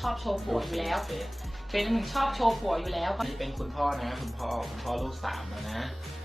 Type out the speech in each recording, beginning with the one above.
ชอบโชว์ผัวอยู่แล้วเฟซเป็นหนึ่งชอบโชว์ผัวอยู่แล้วนี่เป็นคุณพ่อนะ คุณพ่อคุณพ่อลูกสามแล้วนะ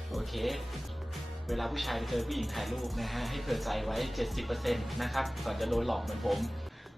โอเค เวลาผู้ชายไปเจอผู้หญิงถ่ายรูปนะฮะให้เผื่อใจไว้ 70%นะครับก่อนจะโดนหลอกเหมือนผม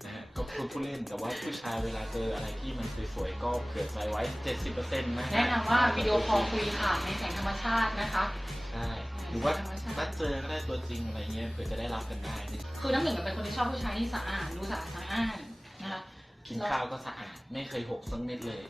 นะฮะก็พูดผู้เล่นแต่ว่าผู้ชายเวลาเจออะไรที่มันสวยๆก็เผื่อใจไว้ 70%นะฮะแนะนำว่าวิดีโอคอลคุยค่ะในแสงธรรมชาตินะคะใช่หรือว่าธรรมชาตินัดเจอก็ได้ตัวจริงอะไรเงี้ยเผื่อจะได้รับกันได้ คือน้ำหนึ่งเป็นคนที่ชอบผู้ชายที่สะอาดดูสะอาดสะอ้านนะคะ กินข้าวก็สะอาด ไม่เคยหกสักเม็ดเลย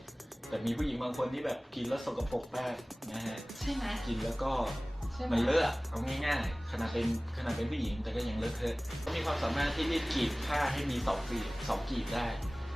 แต่มีผู้หญิงบางคนที่แบบกินแล้วสกปรกมากนะฮะใช่ไหมกินแล้วก็ใช่ไหมมันเลอะเอาง่ายๆขนาดเป็นขนาดเป็นผู้หญิงแต่ก็ยังเลอะเทอะก็มีความสามารถที่รีดกรีบผ้าให้มีสองกรีบสองกรีบได้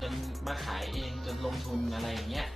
จนมาขายเองจนลงทุนอะไรอย่างเงี้ย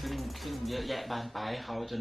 ซึ่งซึ่งเยอะแยะบานปลายให้เขาจน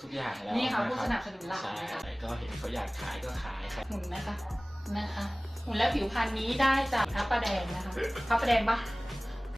ทุกอย่างแล้วนี่ค่ะนะผู้คสรับนับสนุนหลักใช่นะคะก็เห็นเขาอยากขายก็ขายครับหุ่นนะคะนะคะหุ่นและผิวพรรณนี้ได้จากพระประแดงนะคะพระประแดงปะ